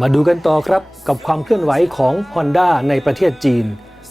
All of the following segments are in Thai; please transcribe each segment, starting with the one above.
มาดูกันต่อครับกับความเคลื่อนไหวของ Honda ในประเทศจีน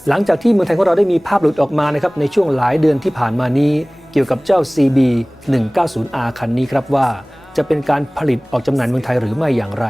หลังจากที่เมืองไทยของเราได้มีภาพหลุดออกมานะครับในช่วงหลายเดือนที่ผ่านมานี้ เกี่ยวกับเจ้า CB 190R คันนี้ครับว่า จะเป็นการผลิตออกจำหน่ายเมืองไทยหรือไม่อย่างไร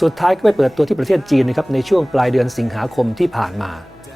สุดท้ายก็ไปเปิดตัวที่ประเทศจีนนะครับในช่วงปลายเดือนสิงหาคมที่ผ่านมา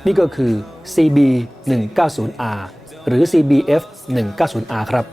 นี่ก็คือ CB 190R หรือ CBF 190R ครับ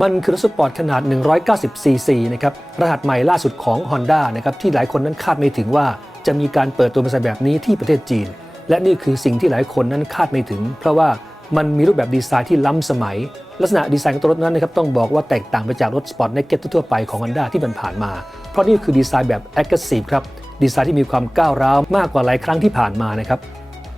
มันคือรถสปอร์ตขนาด 190ซีซีนะครับ รหัสใหม่ล่าสุดของ Honda นะครับ ที่หลายคนนั้นคาดไม่ถึงว่า จะมีการเปิดตัวมอเตอร์ไซค์แบบนี้ที่ประเทศจีน และนี่คือสิ่งที่หลายคนนั้นคาดไม่ถึง เพราะว่ามันมีรูปแบบดีไซน์ที่ล้ำสมัย ลักษณะดีไซน์ของตัวรถนั้นนะครับต้องบอกว่าแตกต่างไปจากรถสปอร์ตเนกเก็ตทั่วไปของ Honda ที่มันผ่านมา เพราะนี่คือดีไซน์แบบ aggressive ครับ ดีไซน์ที่มีความก้าวร้าวมากกว่าหลายครั้งที่ผ่านมานะครับ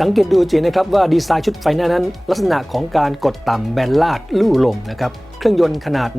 สังเกตดูจีนะครับว่าดีไซน์ชุดไฟหน้านั้น ลักษณะของการกดต่ำแบนลาดลู่ลมนะครับเครื่องยนต์ขนาด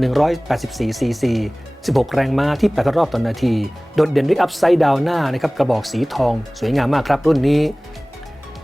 184 ซีซี 16 แรงม้าที่ 8 รอบต่อนาที โดดเด่นด้วยอัพไซด์ดาวหน้านะครับกระบอกสีทองสวยงามมากครับรุ่นนี้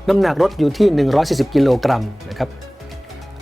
น้ำหนักรถอยู่ที่ 140 กิโลกรัมนะครับ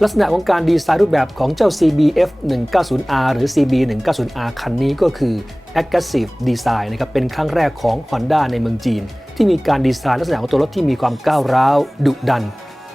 ลักษณะของการดีไซน์รูปแบบของเจ้า CBF 190R หรือ CB 190R คันนี้ก็คือ aggressive design นะครับเป็นครั้งแรกของ Honda ในเมืองจีน ที่มีการดีไซน์ลักษณะของตัวรถที่มีความก้าวร้าว ดุดัน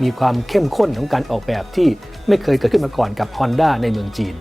มีความเข้มข้นของการออกแบบที่ไม่เคยเกิดขึ้นมาก่อนกับ Honda ในเมืองจีน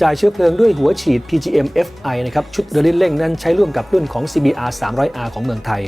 จ่ายเชื้อเพลิงด้วยหัวฉีด PGM FI นะครับชุดเรือลิ้นเร่งนั้นใช้ร่วมกับรุ่นของ CBR 300R ของเมืองไทย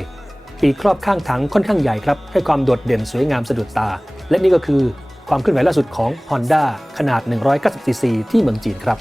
ปีครอบข้างถังค่อนข้างใหญ่ครับให้ความโดดเด่นสวยงามสะดุดตา และนี่ก็คือความเคลื่อนไหวล่าสุดของ Honda ขนาด 190cc ที่เมืองจีนครับ